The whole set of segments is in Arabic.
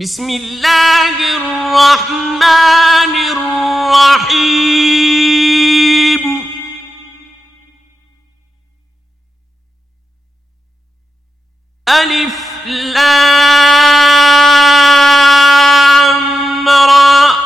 بسم الله الرحمن الرحيم. ألف لام را.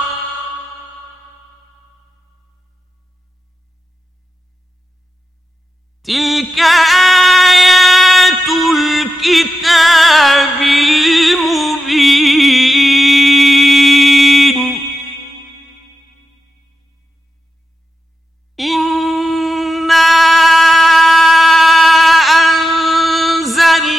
تلك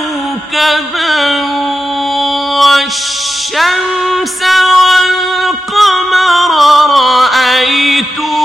كوكبا والشمس والقمر رأيتهم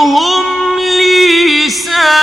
لي ساجدين.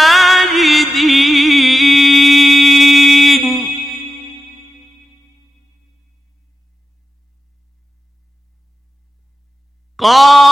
قال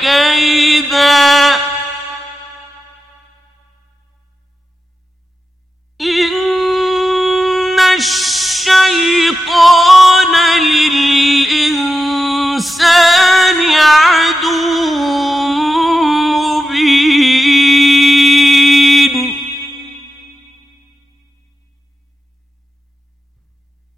كيدا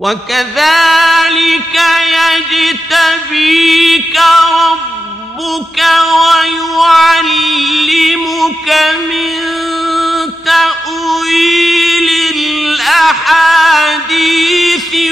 وكذلك يجتبيك ربك ويعلمك من تأويل الأحاديث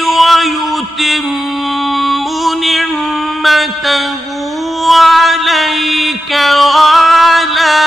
ويتم نعمته عليك وعلى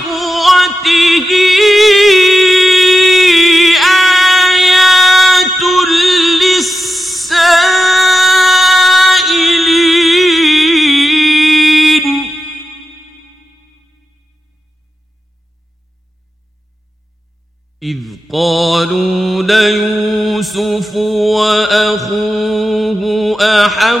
يوسف وأخوه أحب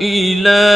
إلى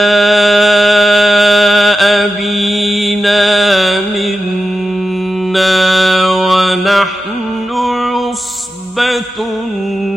أبينا منا ونحن عصبة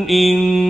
إن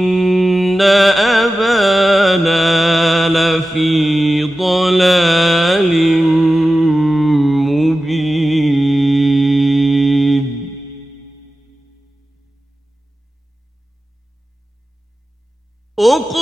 O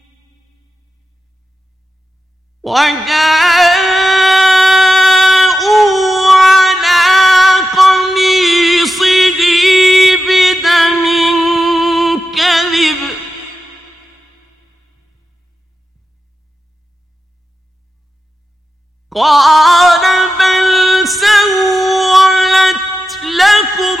قال بل سولت لكم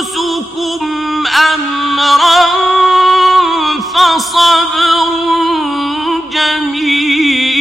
أنفسكم أمرا فصبر جميل.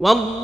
والله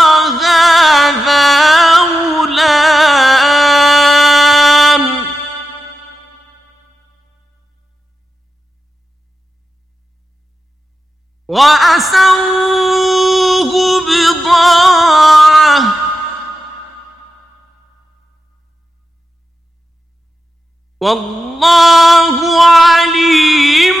والله عليم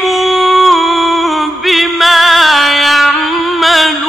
بما يعملون.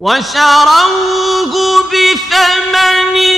وشروه بثمن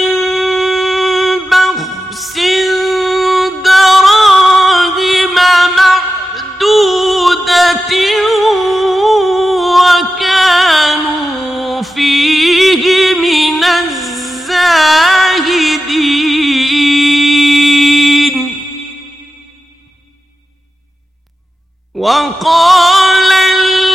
وقال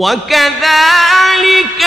وكذلك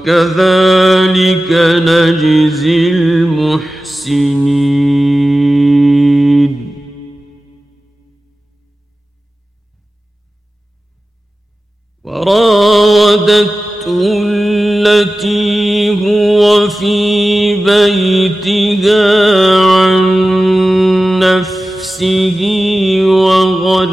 وكذلك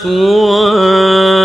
مثواي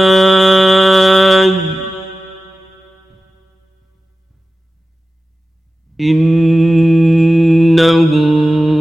إنه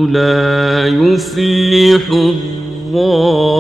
لا يفلح الظالمون.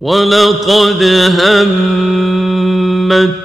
ولقد همت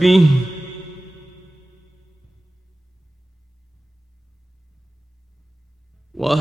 به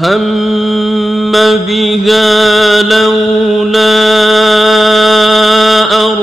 وهم بها لولا أن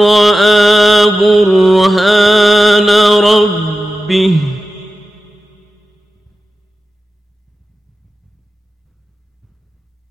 رأى برهان ربه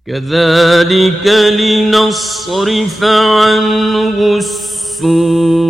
كذلك لنصرف عنه السوء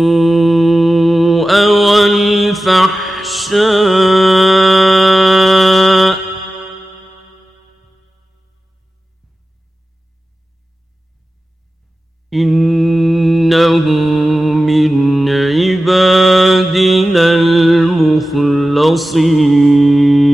المخلصين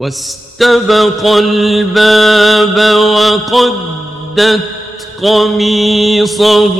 واستبق الباب وقدت قميصه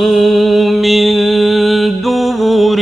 من دبر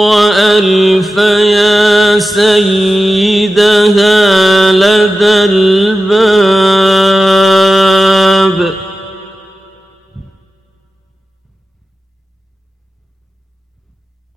وألف يا سيدها لدى الباب.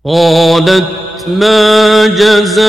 قالت ما جزاء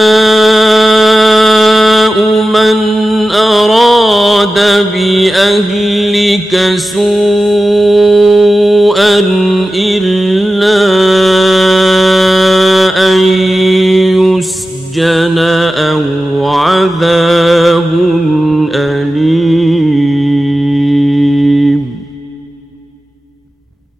من أراد بأهلك سوءا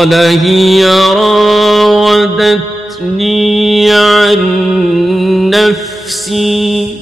قال هي راودتني عن نفسي.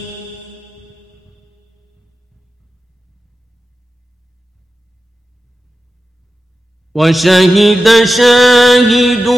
وشهد شاهد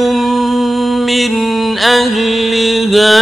من أهلها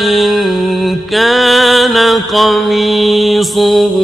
إن كان قميصه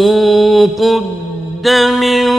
قد من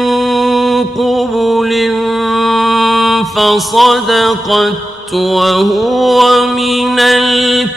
فصدقت وهو من الكاذبين.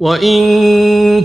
وإن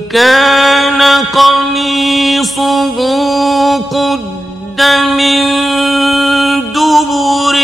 كان قميصه قد من دبر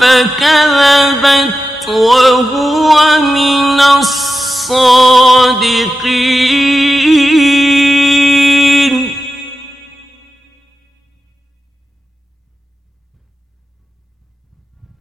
فكذبت وهو من الصادقين.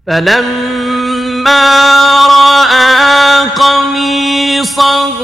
فلما رأى قميصه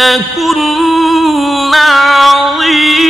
كيدكن عظيم.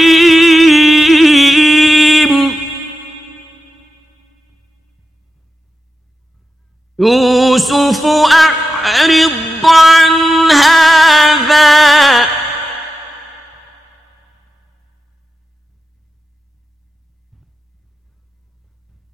يوسف أعرض عن هذا.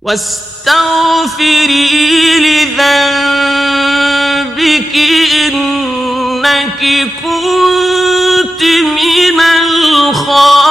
واستغفري لذنبك كنت من الخاطئين.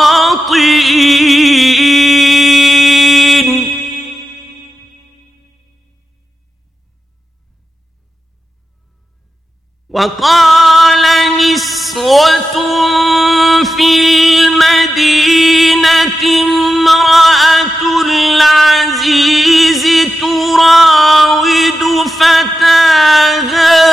وقال نسوة في المدينة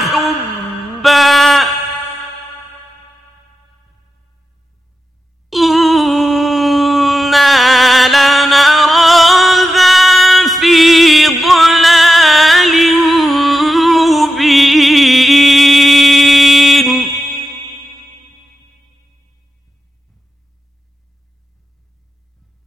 حبا. إنا في ضلال مبين.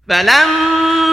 فلما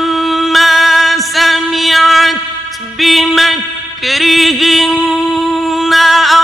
سمعت بمكة مكرهن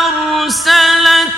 أرسلت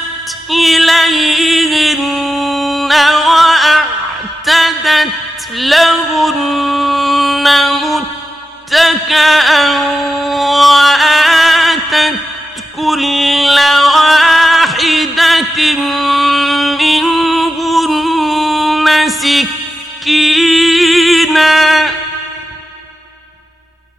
إليهن وأعتدت لهن متكأ وآتت كل واحدة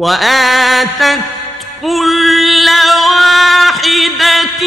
وآتت كل واحدة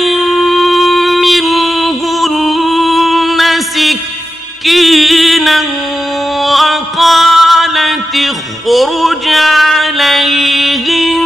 منهن سكينا وقالت اخرج عليهم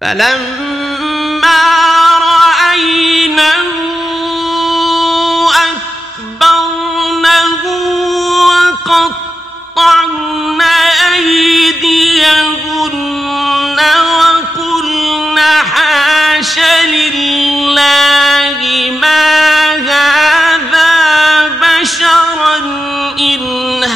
فلما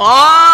Oh!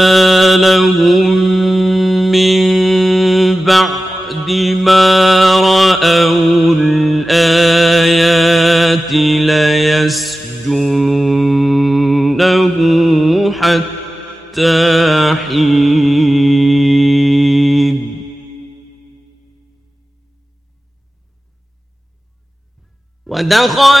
但好。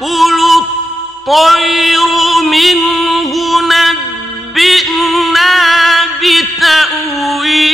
تأكل الطير منه نبئنا بتأويله.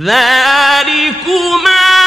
ذلكما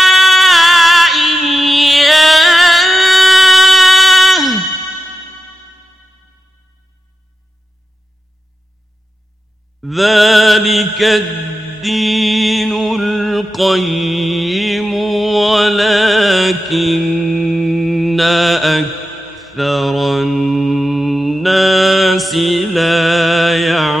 أكثر الناس لا يعلمون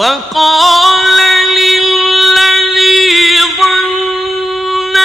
وقال للذي ظن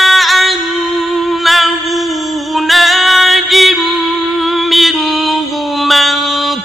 أنه ناج منه من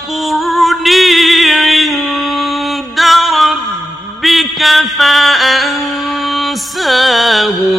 كرني عند ربك فأنساه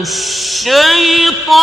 الشيطان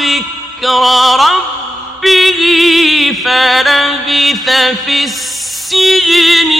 ذكر ربه فلبث في السجن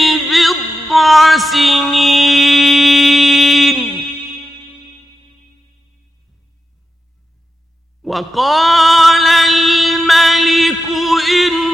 سنين وقال الملك إن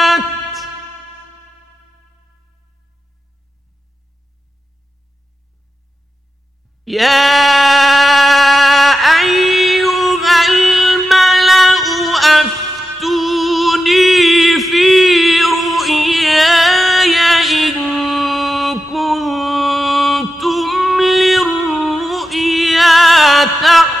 تَعْلَمُونَ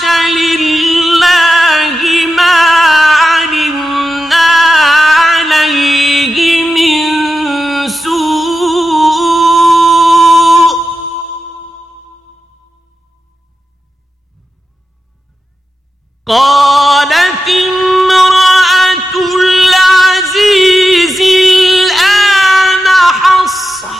لله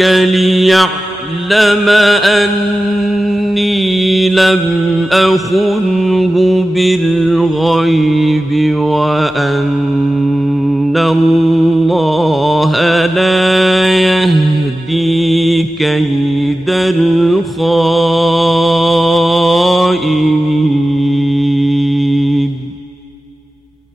ذلك ليعلم أني لم أخنه بالغيب وأن الله لا يهدي كيد الخاسرين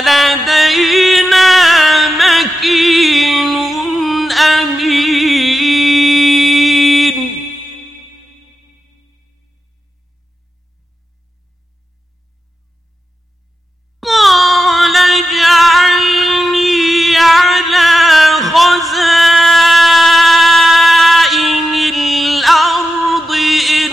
لدينا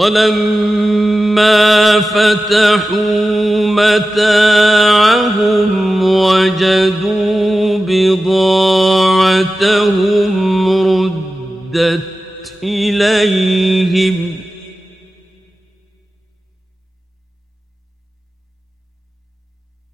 ولما فتحوا متاعهم وجدوا بضاعتهم ردت إليهم.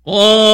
قال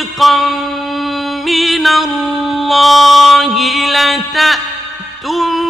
رزقا من الله لتأتونني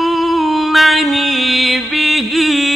به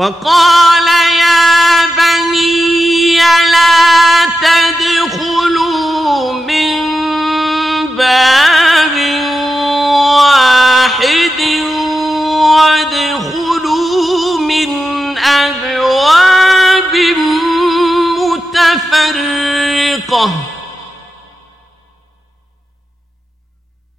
وقال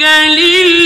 للمتوكلون.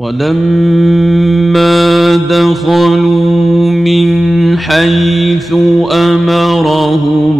ولما دخلوا من حيث أمرهم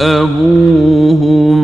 أبوهم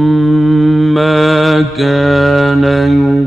ما كان يؤمن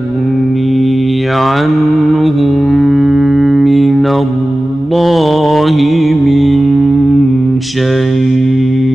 شيء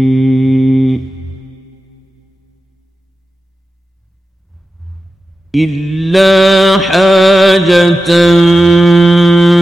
إلا حاجة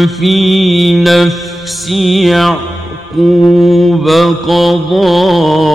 في نفس يعقوب قضاها.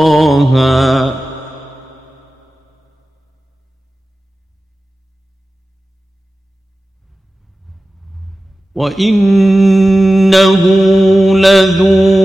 وإنه لذو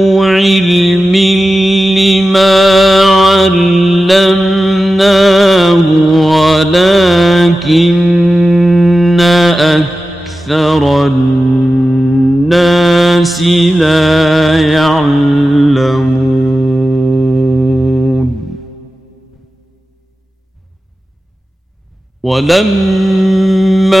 ولما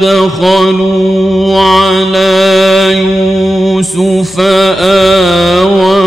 دخلوا على يوسف آوى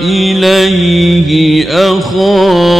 إليه أخاه.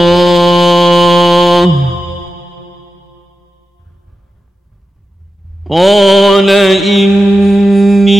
قال إني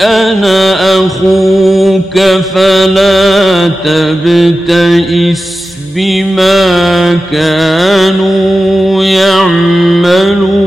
أنا أخوك فلا تبتئس. بما كانوا يعملون.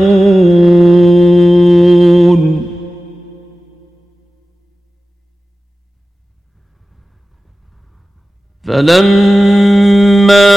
فلما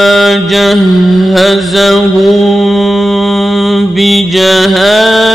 جهزهم بجهازهم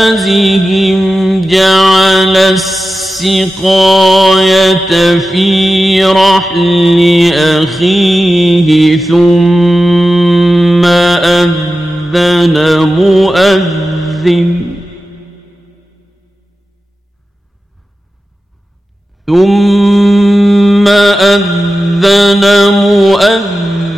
السقاية في رحل أخيه ثم أذن مؤذن.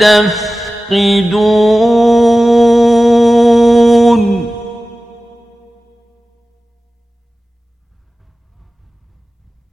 تفقدون.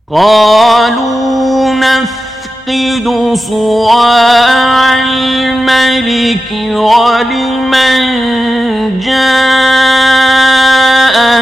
قالوا نفقد صواع الملك ولمن جاء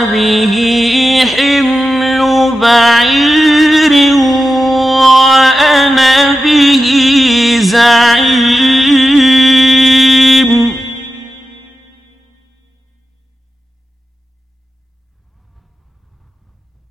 به حمل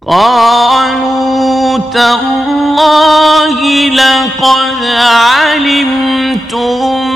قالوا تالله لقد علمتم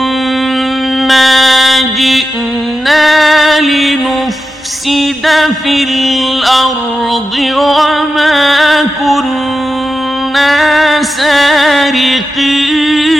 ما جئنا لنفسد في الأرض وما كنا سارقين.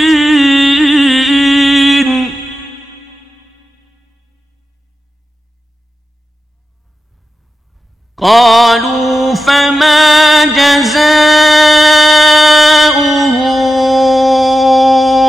قالوا فما جزاؤه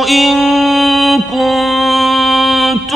إن كنتم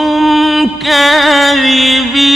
كاذبين.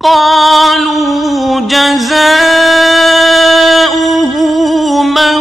قالوا جزاؤه من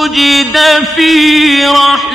وجد في رحله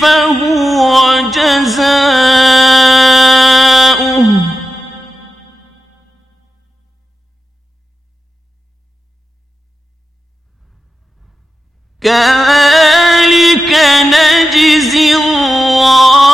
فهو جزاؤه. كذلك نجزي الظالمين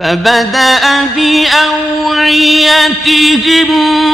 فبدأ بأوعيتهم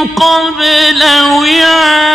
قبل وعاء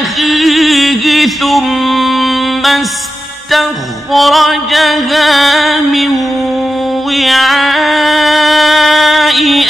أخيه ثم استخرجها من وعاء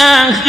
أخيه.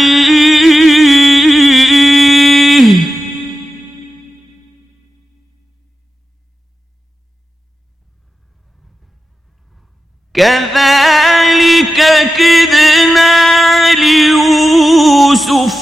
كذلك كدنا ليوسف.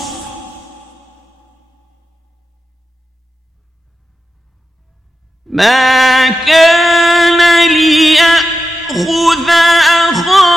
ما كان ليأخذ أخاه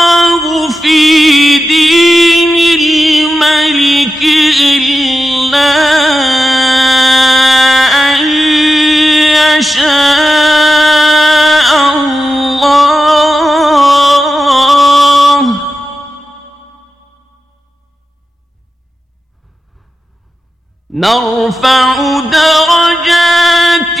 نرفع درجات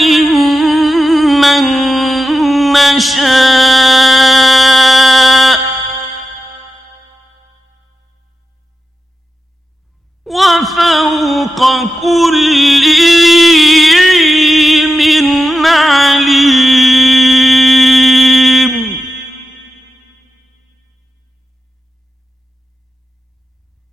من نشاء.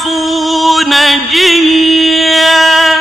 يخافون جيا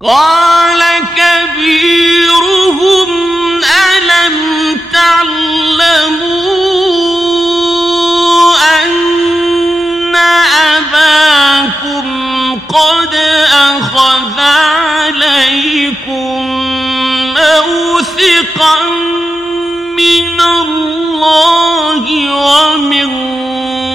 قال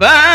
Bye.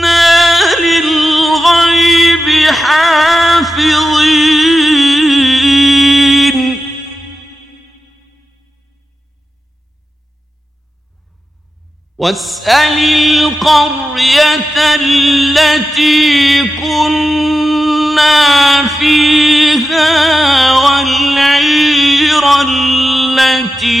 واسأل القرية التي كنا فيها والعير التي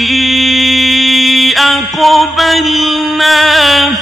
أقبلنا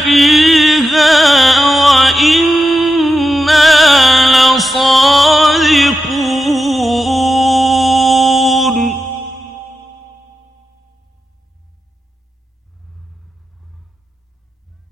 فيها وإن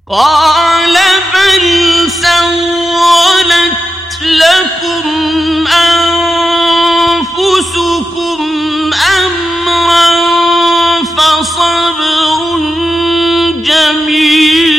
قال بل سولت لكم أنفسكم أمرا فصبر جميل.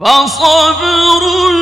فصبر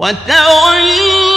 وتولي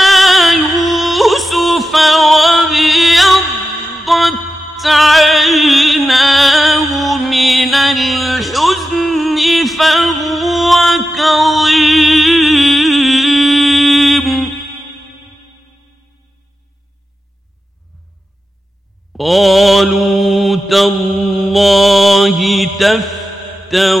قالوا تالله تفتأ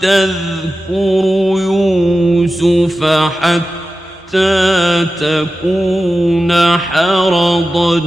تذكر يوسف حتى تكون حرضا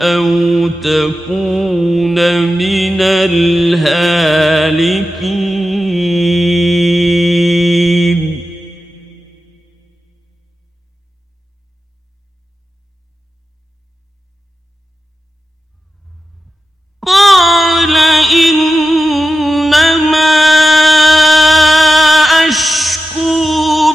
أو تكون من الهالكين.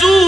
Jesus.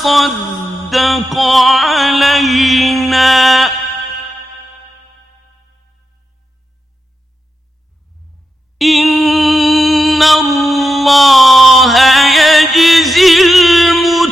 تصدق علينا. إن الله يجزي المتصدقين.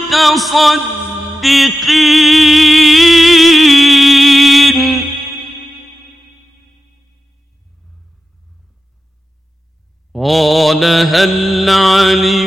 قال هل علي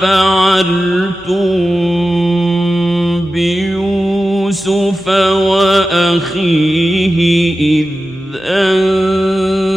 فعلتم بيوسف وأخيه إذ أنتم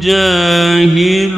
جاهلون.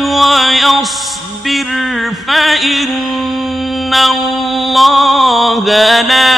ويصبر فإن الله لا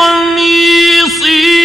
بقميصي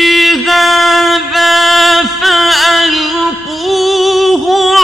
هذا فألقوه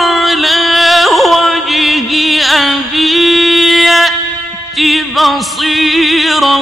على وجه أبي يأت بصيرا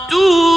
وأتوني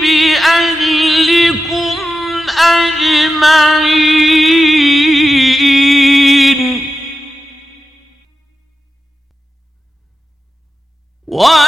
بأهلكم أجمعين. ولم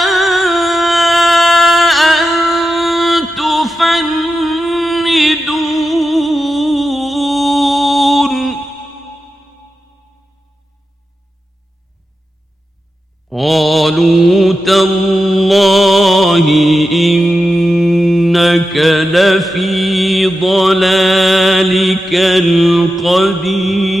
قالوا تالله إنك لفي ضلالك القديم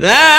That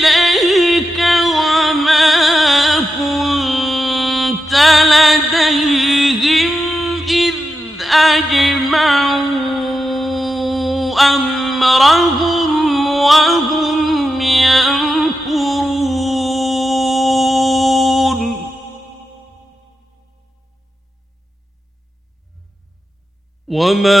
وما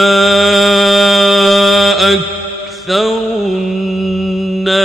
أكثر الناس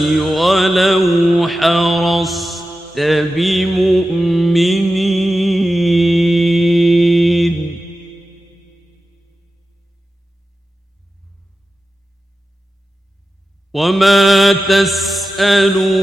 ولو حرصت بمؤمنين. وما تسألهم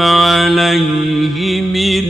عليه من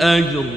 أجر.